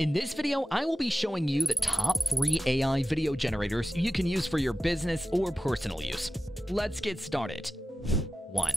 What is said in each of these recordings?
In this video, I will be showing you the top free AI video generators you can use for your business or personal use. Let's get started. 1.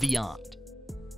Vyond.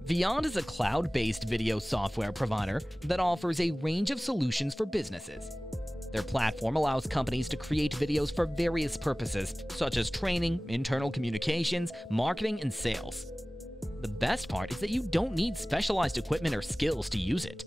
Vyond is a cloud-based video software provider that offers a range of solutions for businesses. Their platform allows companies to create videos for various purposes, such as training, internal communications, marketing, and sales. The best part is that you don't need specialized equipment or skills to use it.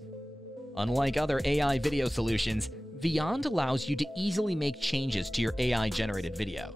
Unlike other AI video solutions, Vyond allows you to easily make changes to your AI-generated video.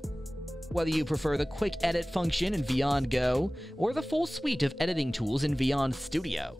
Whether you prefer the quick edit function in Vyond Go or the full suite of editing tools in Vyond Studio,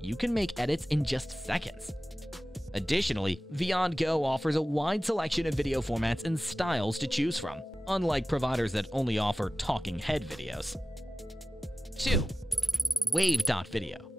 you can make edits in just seconds. Additionally, Vyond Go offers a wide selection of video formats and styles to choose from, unlike providers that only offer talking head videos. 2. Wave.video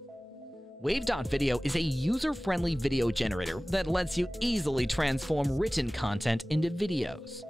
Wave.video is a user-friendly video generator that lets you easily transform written content into videos.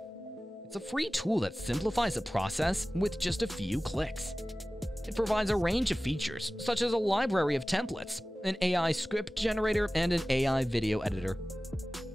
It's a free tool that simplifies the process with just a few clicks. It provides a range of features, such as a library of templates, an AI script generator, and an AI video editor.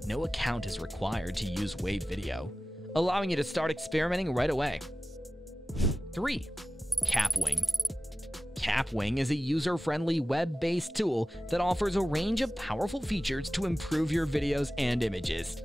No account is required to use Wave Video, allowing you to start experimenting right away. 3. Kapwing Kapwing is a user-friendly web-based tool that offers a range of powerful features to improve your videos and images.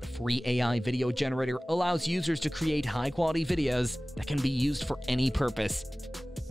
The free AI video generator allows users to create high-quality videos that can be used for any purpose.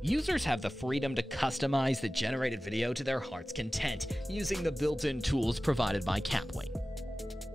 Users have the freedom to customize the generated video to their heart's content using the built-in tools provided by Kapwing.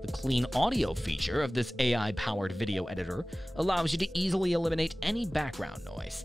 The clean audio feature of this AI-powered video editor allows you to easily eliminate any background noise.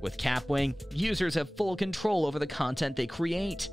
With Kapwing, users have full control over the content they create.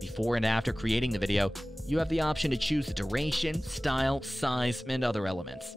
Before and after creating the video, you have the option to choose the duration, style, size, and other elements.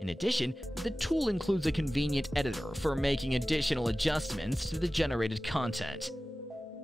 In addition, the tool includes a convenient editor for making additional adjustments to the generated content.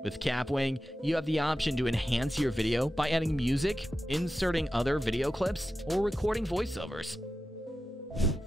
With Kapwing, you have the option to enhance your video by adding music, inserting other video clips, or recording voiceovers.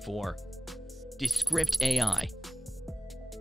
4. Descript AI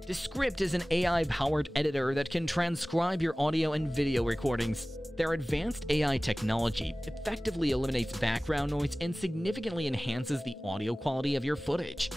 Descript is an AI-powered editor that can transcribe your audio and video recordings. Their advanced AI technology effectively eliminates background noise and significantly enhances the audio quality of your footage.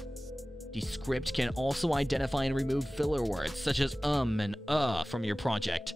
Descript can also identify and remove filler words such as um and uh from your project.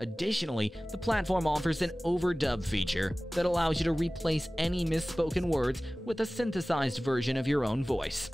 Additionally, the platform offers an overdub feature that allows you to replace any misspoken words with a synthesized version of your own voice.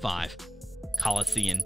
5. Colossyan.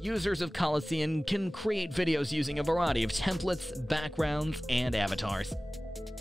Users of Colossyan can create videos using a variety of templates, backgrounds, and avatars.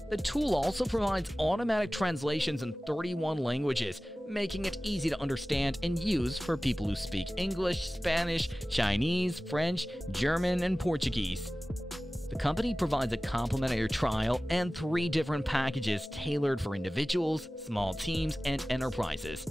The tool also provides automatic translations in 31 languages, making it easy to understand and use for people who speak English, Spanish, Chinese, French, German, and Portuguese. The company provides a complimentary trial and three different packages tailored for individuals, small teams, and enterprises.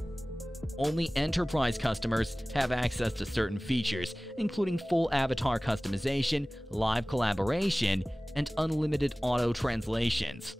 Only enterprise customers have access to certain features, including full avatar customization, live collaboration, and unlimited auto translations.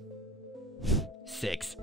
6.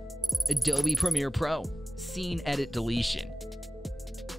Adobe Premiere Pro Scene Edit Detection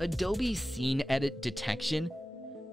Adobe Scene Edit Detection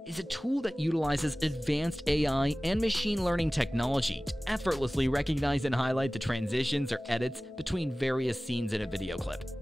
is a tool that utilizes advanced AI and machine learning technology to effortlessly recognize and highlight the transitions or edits between various scenes in a video clip.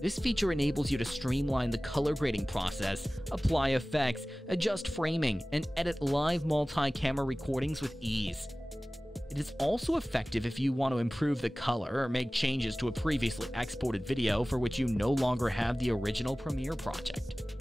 This feature enables you to streamline the color grading process, apply effects, adjust framing, and edit live multi-camera recordings with ease. It is also effective if you want to improve the color or make changes to a previously exported video for which you no longer have the original Premiere project.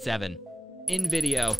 7. InVideo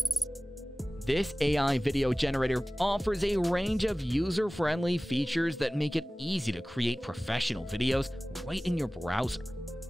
this AI video generator offers a range of user-friendly features that make it easy to create professional videos right in your browser.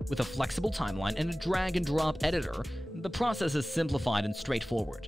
With a flexible timeline and a drag-and-drop editor, the process is simplified and straightforward.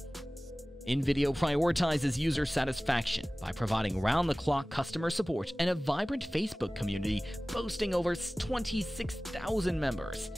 InVideo prioritizes user satisfaction by providing round-the-clock customer support and a vibrant Facebook community boasting over 26,000 members.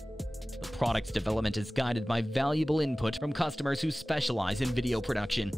The product's development is guided by valuable input from customers who specialize in video production.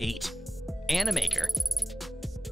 8. Animaker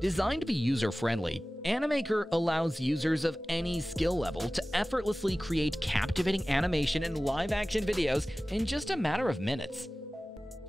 Designed to be user-friendly, Animaker allows users of any skill level to effortlessly create captivating animation and live-action videos in just a matter of minutes.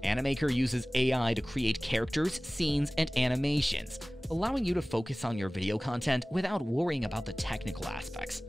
Animaker uses AI to create characters, scenes, and animations, allowing you to focus on your video content without worrying about the technical aspects.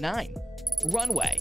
9. Runway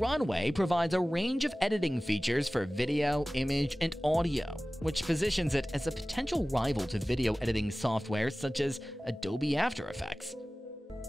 Runway provides a range of editing features for video, image, and audio, which positions it as a potential rival to video editing software such as Adobe After Effects.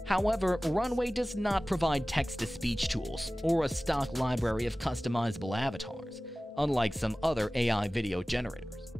However, Runway does not provide text-to-speech tools or a stock library of customizable avatars, unlike some other AI video generators.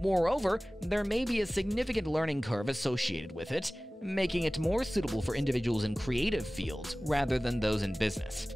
Moreover, there may be a significant learning curve associated with it, making it more suitable for individuals in creative fields rather than those in business.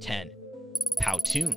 10. Powtoon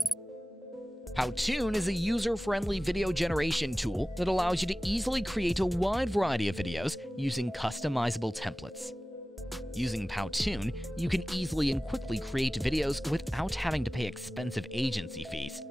Powtoon is a user-friendly video generation tool that allows you to easily create a wide variety of videos using customizable templates. Using Powtoon, you can easily and quickly create videos without having to pay expensive agency fees.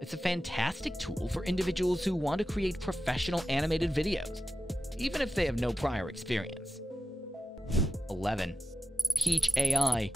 It's a fantastic tool for individuals who want to create professional animated videos, even if they have no prior experience. 11. Peech AI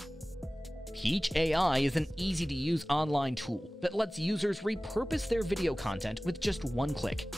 Peech AI is an easy to use online tool that lets users repurpose their video content with just one click.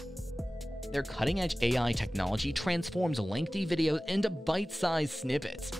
Their cutting edge AI technology transforms lengthy videos into bite sized snippets,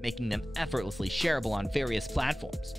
making them effortlessly shareable on various platforms.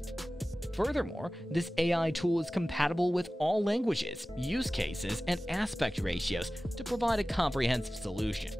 Furthermore, this AI tool is compatible with all languages, use cases, and aspect ratios to provide a comprehensive solution.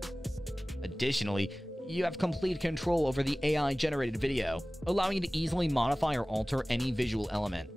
Additionally, you have complete control over the AI generated video, allowing you to easily modify or alter any visual element.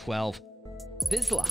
12. Visla.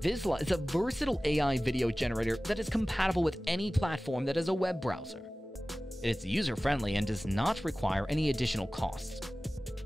Visla is a versatile AI video generator that is compatible with any platform that is a web browser. It's user-friendly and does not require any additional costs.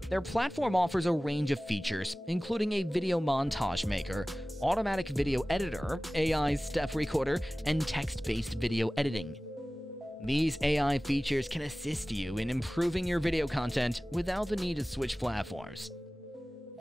Their platform offers a range of features, including a video montage maker, automatic video editor, AI step recorder, and text-based video editing. These AI features can assist you in improving your video content without the need to switch platforms.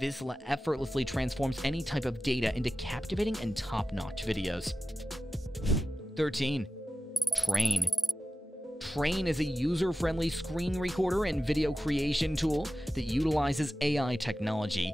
Visla effortlessly transforms any type of data into captivating and top-notch videos. 13. Trainn. Trainn is a user-friendly screen recorder and video creation tool that utilizes AI technology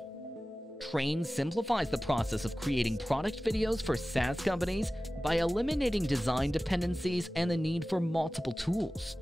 Trainn simplifies the process of creating product videos for SaaS companies by eliminating design dependencies and the need for multiple tools.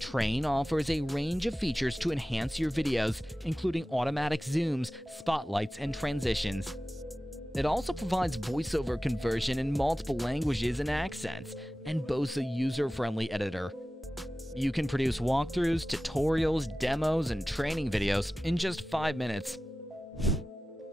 Trainn offers a range of features to enhance your videos, including automatic zooms, spotlights, and transitions. It also provides voiceover conversion in multiple languages and accents, and boasts a user-friendly editor. You can produce walkthroughs, tutorials, demos, and training videos in just 5 minutes.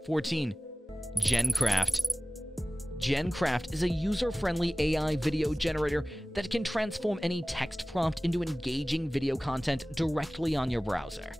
14. GenCraft. GenCraft is a user-friendly AI video generator that can transform any text prompt into engaging video content directly on your browser.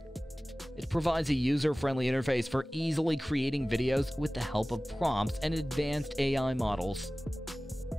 It provides a user-friendly interface for easily creating videos with the help of prompts and advanced AI models.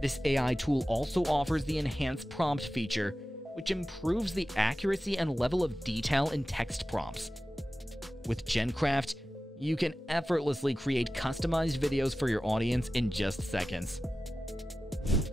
This AI tool also offers the Enhanced Prompt feature, which improves the accuracy and level of detail in text prompts. With GenCraft, you can effortlessly create customized videos for your audience in just seconds.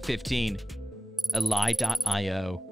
15. Elai.io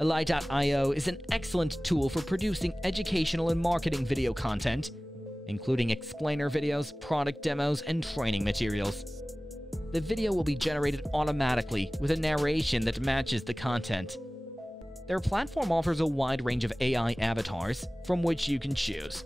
Elai.io is an excellent tool for producing educational and marketing video content, including explainer videos, product demos, and training materials. The video will be generated automatically with a narration that matches the content. Their platform offers a wide range of AI avatars from which you can choose.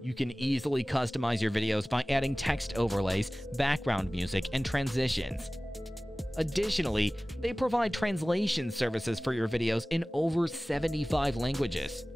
You can easily customize your videos by adding text overlays, background music, and transitions. Additionally, they provide translation services for your videos in over 75 languages.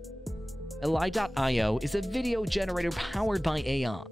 Elai.io is a video generator powered by AI.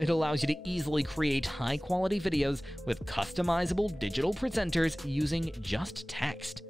It allows you to easily create high-quality videos with customizable digital presenters using just text.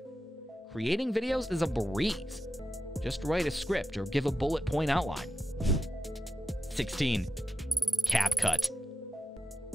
Creating videos is a breeze. Just write a script or give a bullet point outline. 16. CapCut.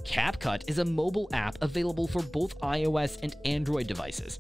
CapCut is a mobile app available for both iOS and Android devices.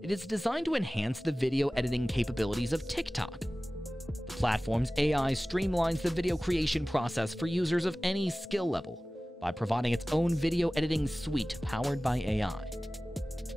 It is designed to enhance the video editing capabilities of TikTok. The platform's AI streamlines the video creation process for users of any skill level by providing its own video editing suite powered by AI.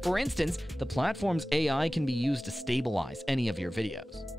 For instance, the platform's AI can be used to stabilize any of your videos.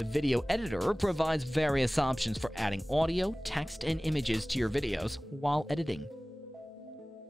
The video editor provides various options for adding audio, text, and images to your videos while editing.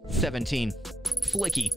17. Fliki.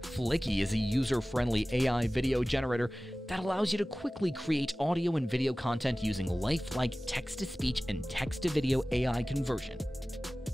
Fliki is a user-friendly AI video generator that allows you to quickly create audio and video content using lifelike text-to-speech and text-to-video AI conversion.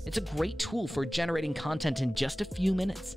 It's a great tool for generating content in just a few minutes.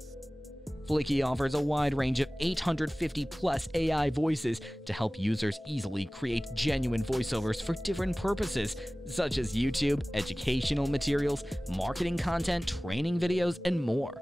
Fliki offers a wide range of 850 plus AI voices to help users easily create genuine voiceovers for different purposes, such as YouTube, educational materials, marketing content, training videos, and more.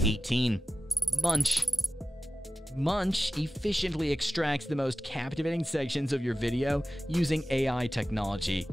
18. Munch. Munch efficiently extracts the most captivating sections of your video using AI technology.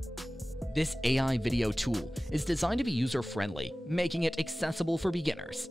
This AI video tool is designed to be user-friendly, making it accessible for beginners.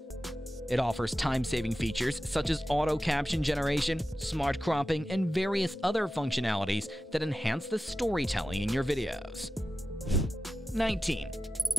It offers time-saving features such as auto caption generation, smart cropping, and various other functionalities that enhance the storytelling in your videos. 19.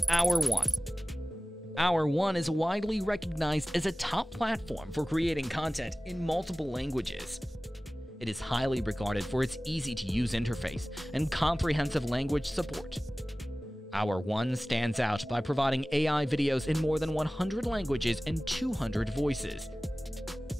Hour 1 Hour One is widely recognized as a top platform for creating content in multiple languages. It is highly regarded for its easy-to-use interface and comprehensive language support. Hour One stands out by providing AI videos in more than 100 languages and 200 voices.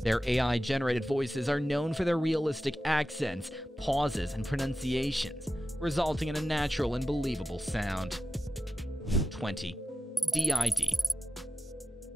Their AI-generated voices are known for their realistic accents, pauses, and pronunciations, resulting in a natural and believable sound. 20. D-ID.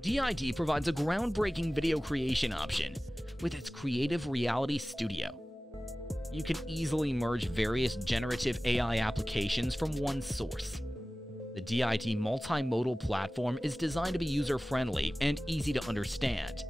D-ID provides a groundbreaking video creation option with its Creative Reality Studio. You can easily merge various generative AI applications from one source. The D-ID multimodal platform is designed to be user-friendly and easy to understand.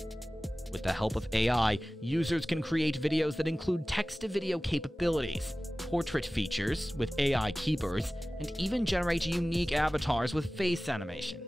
With the help of AI, users can create videos that include text-to-video capabilities, portrait features with AI keepers, and even generate unique avatars with face animation.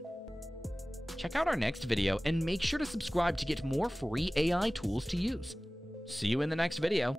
Check out our next video and make sure to subscribe to get more free AI tools to use. See you in the next video.